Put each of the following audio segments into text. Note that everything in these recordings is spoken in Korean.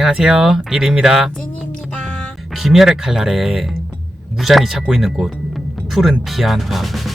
안녕하세요. 1위입니다. 찐입니다. 김열의 칼날에 무잔히 찾고 있는 꽃 푸른 피안화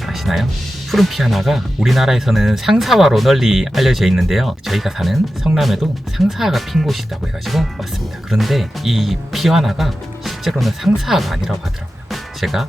아시나요? 푸른 피안화가 우리나라에서는 상사화로 널리 알려져 있는데요. 저희가 사는 성남에도 상사화가 핀 곳이 있다고 해가지고 왔습니다. 그런데 이 피안화가 실제로는 상사화가 아니라고 하더라고요. 제가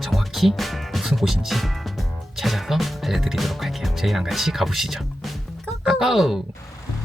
정확히 무슨 곳인지 찾아서 알려드리도록 할게요. 저희랑 같이 가보시죠. 고고!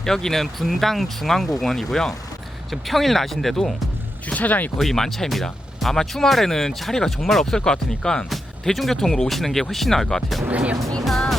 여기는 분당 중앙공원이고요. 지금 평일 낮인데도 주차장이 거의 만차입니다. 아마 주말에는 자리가 정말 없을 것 같으니까 대중교통으로 오시는 게 훨씬 나을 것 같아요. 아니 여기가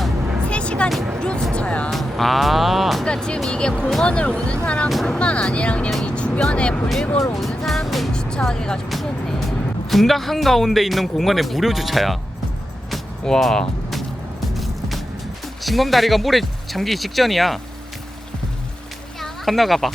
3시간이 무료 주차야. 아, 그러니까 지금 이게 공원을 오는 사람뿐만 아니라 그냥 이 주변에 볼일 보러 오는 사람들이 주차하기가 좋겠네. 분당 한가운데 있는 공원에 무료 주차야. 와. 징검다리가 물에 잠기기 직전이야. 건너가 봐.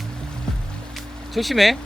조심해.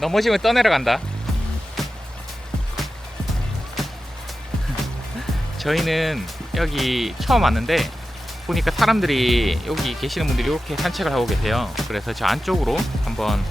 넘어지면 떠내려간다. 저희는 여기 처음 왔는데 보니까 사람들이 여기 계시는 분들이 이렇게 산책을 하고 계세요. 그래서 저 안쪽으로 한번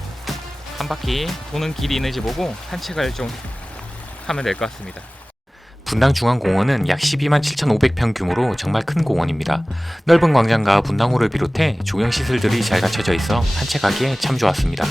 한 바퀴 도는 길이 있는지 보고 산책을 좀 하면 될 것 같습니다. 분당중앙공원은 약 12만 7,500평 규모로 정말 큰 공원입니다. 넓은 광장과 분당호를 비롯해 조형 시설들이 잘 갖춰져 있어 산책하기에 참 좋았습니다.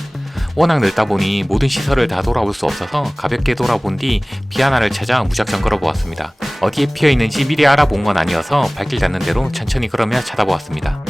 워낙 넓다 보니 모든 시설을 다 돌아볼 수 없어서 가볍게 돌아본 뒤 피아나를 찾아 무작정 걸어보았습니다. 어디에 피어 있는지 미리 알아본 건 아니어서 발길 닿는 대로 천천히 걸으며 찾아보았습니다.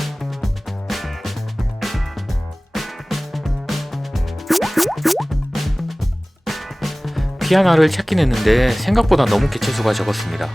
피아나를 찾긴 했는데 생각보다 너무 개체수가 적었습니다.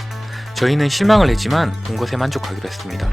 저희는 실망을 했지만 본 것에 만족하기로 했습니다.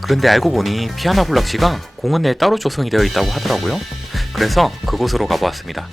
그런데 알고 보니 피아나 블락지가 공원 내에 따로 조성이 되어 있다고 하더라고요. 그래서 그곳으로 가보았습니다.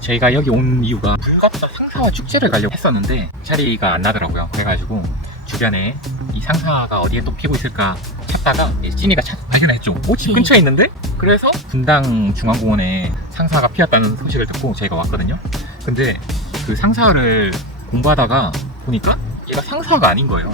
저희가 여기 온 이유가 불갑사 상사화 축제를 가려고 했었는데 자리가 안 나더라고요. 그래가지고 주변에 이 상사화가 어디에 또 피고 있을까 찾다가 이 찐이가 찾 발견했죠. 오, 집 근처에 있는데? 그래서 분당 중앙공원에 상사가 피었다는 소식을 듣고 저희가 왔거든요. 근데 그 상사를 공부하다가 보니까 얘가 상사가 아닌 거예요.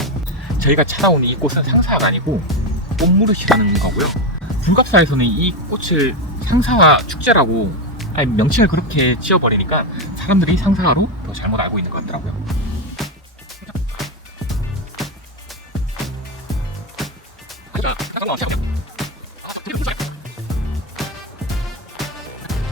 저희가 찾아온 이 꽃은 상사가 아니고 꽃무릇이라는 거고요. 불갑사에서는 이 꽃을 상사화 축제라고 아니 명칭을 그렇게 지어버리니까 사람들이 상사화로 더 잘못 알고 있는 것 같더라고요.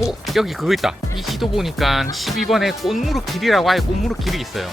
어, 여기 그거 있다. 이 시도 보니까 12번에 꽃무릇 길이라고 아예 꽃무릇 길이 있어요.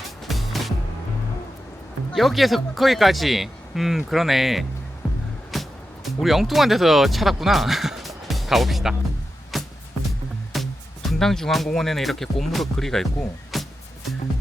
여기에서 거기까지. 음, 그러네. 우리 엉뚱한 데서 찾았구나. 가봅시다. 분당중앙공원에는 이렇게 꽃무릇 거리가 있고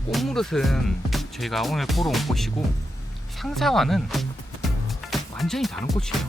꽃무릇은 저희가 오늘 보러 온 꽃이고 상사화는 완전히 다른 꽃이에요.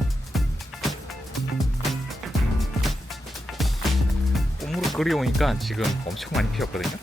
꽃무릇 거리 오니까 지금 엄청 많이 피었거든요.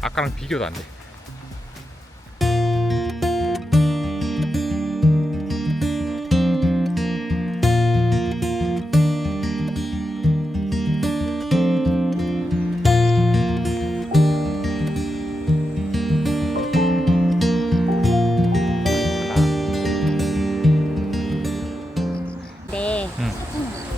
아까랑 비교도 안 돼.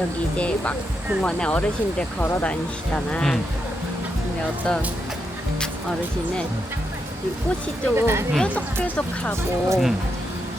여기 이제 막 공원에 어르신들 걸어 다니시잖아. 응. 근데 어떤 어르신은 이 꽃이 좀 뾰족뾰족하고 응.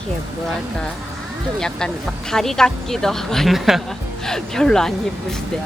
이렇게 뭐랄까 좀 약간 막 다리 같기도 하고 별로 안 예쁘시대.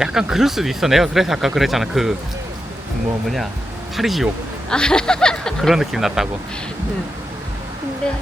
약간 그럴 수도 있어. 내가 그래서 아까 그랬잖아. 그 뭐 뭐냐 파리지옥 그런 느낌 났다고. 응. 근데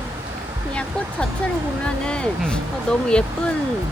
그냥 꽃 자체를 보면은 응. 어, 너무 예쁜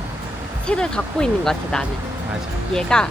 색을 갖고 있는 것 같아 나는. 맞아. 얘가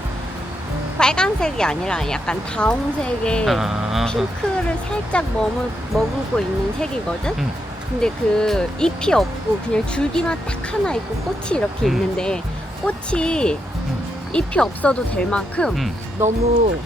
빨간색이 아니라 약간 다홍색의 아, 핑크를 살짝 머물, 머금고 있는 색이거든? 응. 근데 그 잎이 없고 그냥 줄기만 딱 하나 있고 꽃이 이렇게 음. 있는데 꽃이 음. 잎이 없어도 될 만큼 음. 너무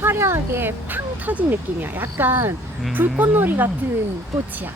화려하게 팡 터진 느낌이야. 약간 음. 불꽃놀이 같은 꽃이야.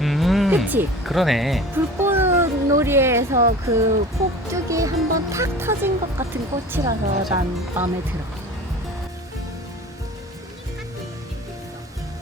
음. 그치? 그러네. 불꽃 놀이에서 그 폭죽이 한번 탁 터진 것 같은 꽃이라서. 난 마음에 들어.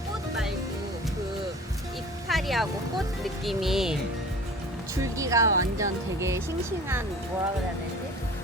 꽃 말고 그 이파리하고 꽃 느낌이 음. 줄기가 완전 되게 싱싱한 뭐라 그래야 되지?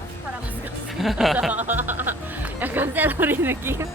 아스파라거스 같은 약간 세로리 느낌?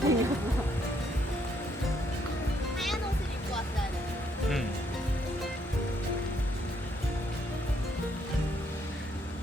생겼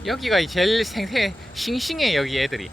여기가 제일 생생 싱싱해 여기 애들이.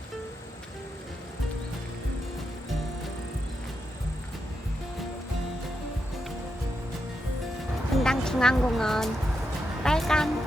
분당 중앙공원 빨간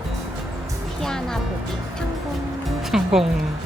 피아나 보기 상공. 성공.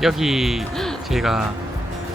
여기 저희가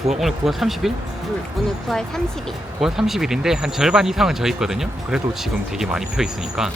9월, 오늘 9월 30일? 응, 오늘 9월 30일. 9월 30일인데 한 절반 이상은 저 있거든요. 그래도 지금 되게 많이 펴 있으니까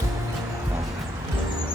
어,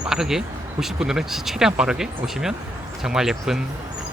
빠르게 보실 분들은 지- 최대한 빠르게 오시면 정말 예쁜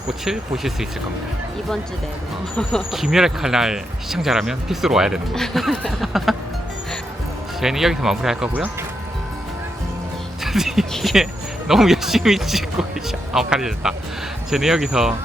꽃을 보실 수 있을 겁니다. 이번 주 내로. 김열의 칼날 시청자라면 필수로 와야 되는 거예요. 저희는 여기서 마무리할 거고요. 이게 너무 열심히 찍고 계셔. 아, 가려졌다. 저는 여기서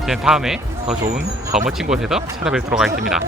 저는 다음에 더 좋은, 더 멋진 곳에서 찾아뵙도록 하겠습니다.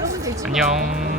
안녕.